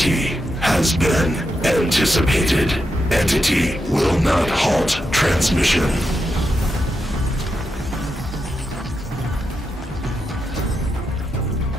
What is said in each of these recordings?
Entity has been anticipated. Entity will not halt transmission.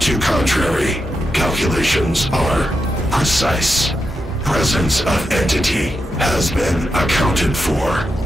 To contrary, calculations are precise. Presence of entity has been accounted for.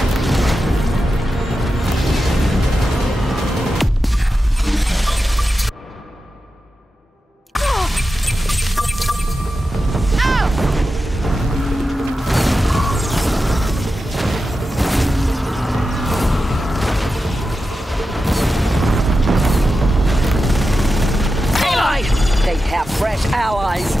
Allies.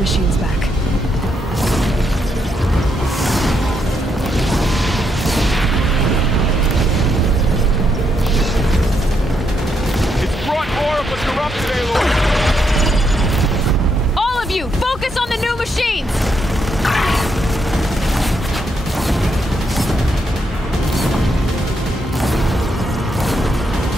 Machines back.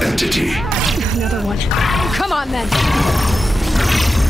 Entity. Another one. Come on then!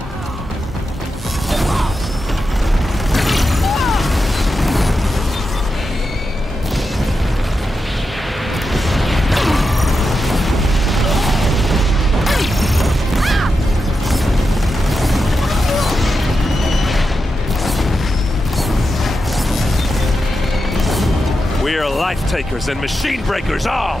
Life takers and machine breakers all!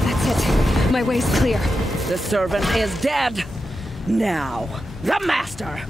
That's it. My way's clear. The servant is dead. Now, the master